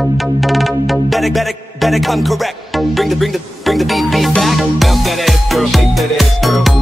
Better, better, better come correct. Bring the, bring the, bring the beat, beat back. Bounce that ass, girl. Shake that ass, girl.